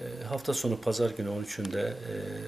E, hafta sonu pazar günü 13'ünde e,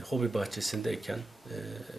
hobi bahçesindeyken e,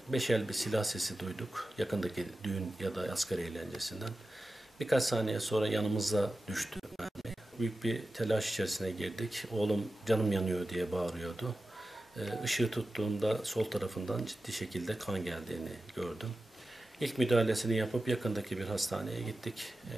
beş el bir silah sesi duyduk. Yakındaki düğün ya da asgari eğlencesinden. Birkaç saniye sonra yanımıza düştü. Büyük bir telaş içerisine girdik. Oğlum canım yanıyor diye bağırıyordu. E, ışığı tuttuğumda sol tarafından ciddi şekilde kan geldiğini gördüm. İlk müdahalesini yapıp yakındaki bir hastaneye gittik. E,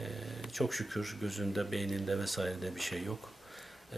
çok şükür gözünde, beyninde vesairede bir şey yok. Ee,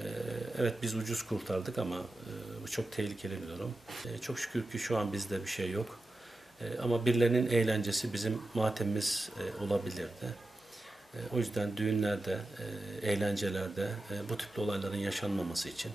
Evet biz ucuz kurtardık ama e, bu çok tehlikeli bir durum. E, Çok şükür ki şu an bizde bir şey yok. E, Ama birilerinin eğlencesi bizim matemimiz e, olabilirdi. O yüzden düğünlerde, e, eğlencelerde bu tip olayların yaşanmaması için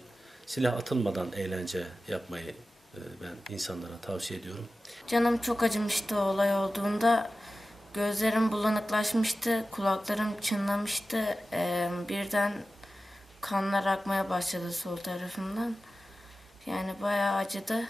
silah atılmadan eğlence yapmayı ben insanlara tavsiye ediyorum. Canım çok acımıştı o olay olduğunda. Gözlerim bulanıklaşmıştı, kulaklarım çınlamıştı. Ee, birden kanlar akmaya başladı sol tarafımdan. Yani bayağı acıdı.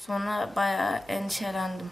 Sonra bayağı endişelendim.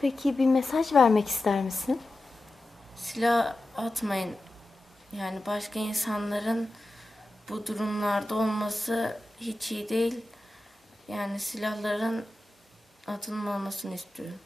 Peki bir mesaj vermek ister misin? Silah atmayın. Yani başka insanların bu durumlarda olması hiç iyi değil. Yani silahların atılmamasını istiyorum.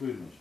Buyurunuz.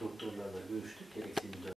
Doktorlarla görüştük. Gerekli müdahale